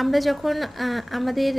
আমরা যখন আমাদের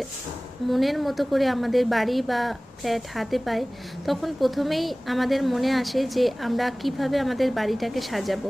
মনের মতো করে আমাদের বাড়ি বা ফ্ল্যাট হাতে পাই, তখন প্রথমেই আমাদের মনে আসে যে আমরা কীভাবে আমাদের বাড়িটাকে সাজাবো।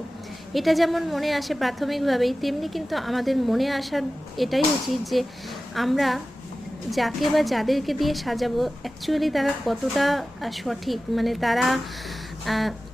এটা যেমন মনে আসে প্রাথমিকভাবেই, তেমনি কিন্তু আমাদের মনে আসার এটাই উচিত যে আমরা যাকে বা যাদেরকে দিয়ে সাজাবো অ্যাকচুয়ালি তারা কতটা সঠিক মানে তারা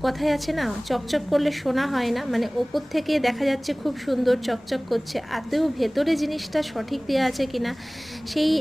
কথায় আছে না, চকচক করলে শোনা হয় না। মানে ওপর থেকে দেখা যাচ্ছে খুব সুন্দর চকচক করছে। আদৌ ভেতরে জিনিসটা সঠিক দেওয়া আছে কিনা, সেই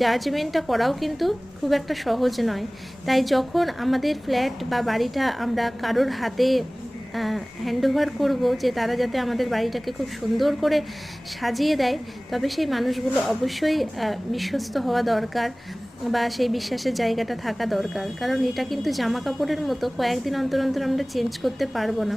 জাজমেন্টটা করাও কিন্তু খুব একটা সহজ নয়। তাই যখন আমাদের ফ্ল্যাট বা বাড়িটা আমরা কারোর হাতে হ্যান্ড ওভার করব যে তারা যাতে আমাদের বাড়িটাকে খুব সুন্দর করে সাজিয়ে দেয়। তবে সেই মানুষগুলো অবশ্যই বিশ্বস্ত হওয়া দরকার বা সেই বিশ্বাসের জায়গাটা থাকা দরকার। কারণ এটা কিন্তু জামা কাপড়ের মতো কয়েকদিন অন্তর অন্তর আমরা চেঞ্জ করতে পারব না।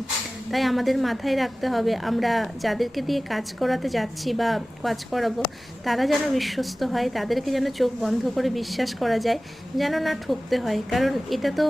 তাই আমাদের মাথায় রাখতে হবে, আমরা যাদেরকে দিয়ে কাজ করাতে যাচ্ছি বা কাজ করাবো, তারা যেন বিশ্বস্ত হয়, তাদেরকে যেন চোখ বন্ধ করে বিশ্বাস করা যায়, যেন না ঠকতে হয়। কারণ এটা তো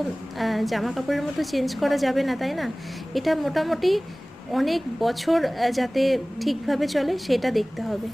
জামা কাপড়ের মতো চেঞ্জ করা যাবে না, তাই না? এটা মোটামুটি অনেক বছর যাতে ঠিকভাবে চলে, সেটা দেখতে হবে।